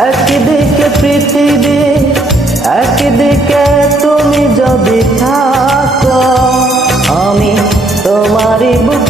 একদিকে পৃথিবী একদিকে তুমি যদি থাকো আমি তোমারই বুক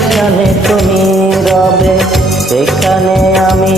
যেখানে তুমি রবে সেখানে আমি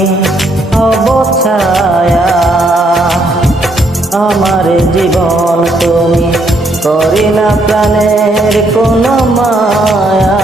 অবছায়া। আমার জীবন তুমি করি না প্রাণের কোনো মায়া।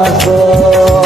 গো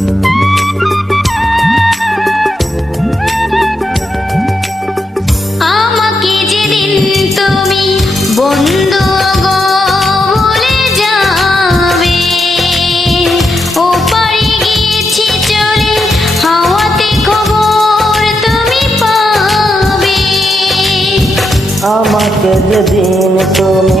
আমাকে যেদিন তুমি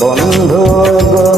বন্ধু গো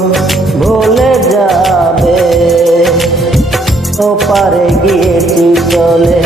ভুলে যাবে ও পারে গিয়েছি চলে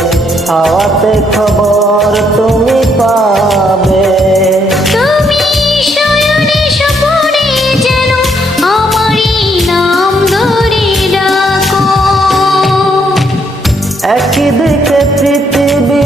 হাওয়াতে খবর তুমি পাবে। দেখে পৃথিবী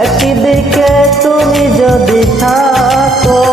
একই দেখে তুমি যদি থাক Oh.